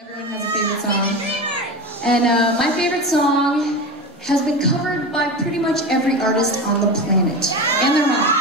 Everyone has a favorite song. And uh, my favorite song has been covered by pretty much every artist on the planet. And their mom.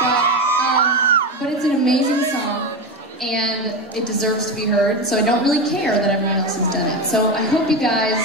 But, um, but it's an amazing song, and it deserves to be heard, so I don't really care that everyone else has done it. So I hope you guys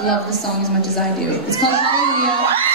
love the song as much as I do. It's called Hallelujah.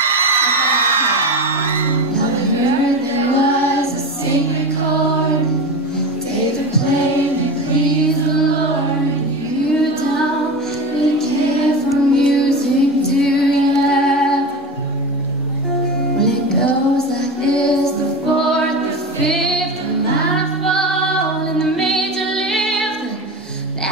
It goes like this: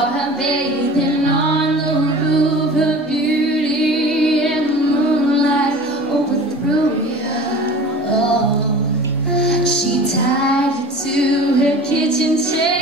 Bathing on the roof, her beauty and the moonlight overthrew. Oh, she tied you to her kitchen chair.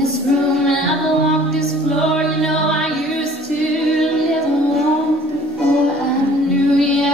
this room, and I've walked this floor, you know I used to live alone before I knew you.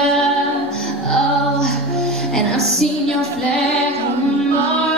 Oh, and I've seen your flag on the wall.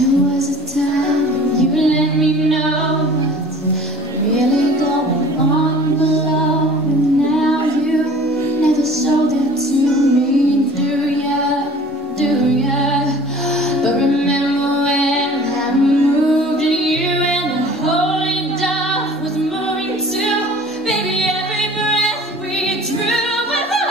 Hello.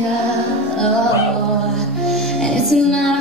yeah, oh, and it's not.